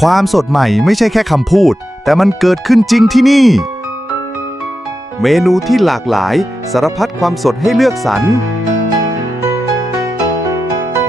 ความสดใหม่ไม่ใช่แค่คำพูด แต่มันเกิดขึ้นจริงที่นี่ เมนูที่หลากหลายสารพัดความสดให้เลือกสรร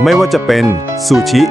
ไม่ว่าจะเป็นซูชิ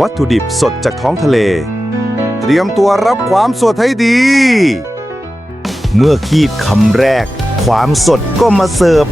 วัตถุดิบสดจากท้องทะเล เตรียมตัวรับความสดให้ดี เมื่อคีบคำแรก ความสดก็มาเสิร์ฟ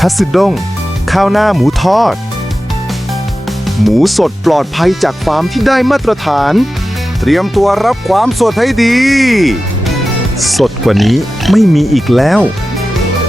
คัตสึด้ง ข้าวหน้าหมูทอด หมูสดปลอดภัยจากฟาร์มที่ได้มาตรฐาน เตรียมตัวรับความสดให้ดี สดกว่านี้ไม่มีอีกแล้ว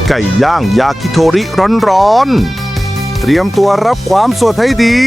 ไก่ย่างยากิโทริร้อนๆ เตรียมตัวรับความสดให้ดี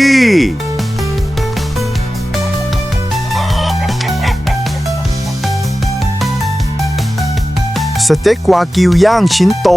สเต็กวากิวย่างชิ้นโต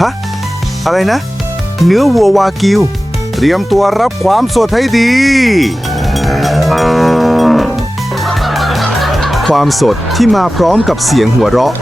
ฮะ อะไรนะ เนื้อวัววากิว เตรียมตัวรับความสดให้ดี ความสดที่มาพร้อมกับเสียงหัวเราะ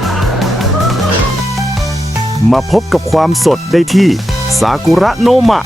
มาพบกับความสดได้ที่ซากุระโนมะ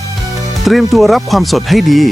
เตรียมตัวรับความสดให้ดี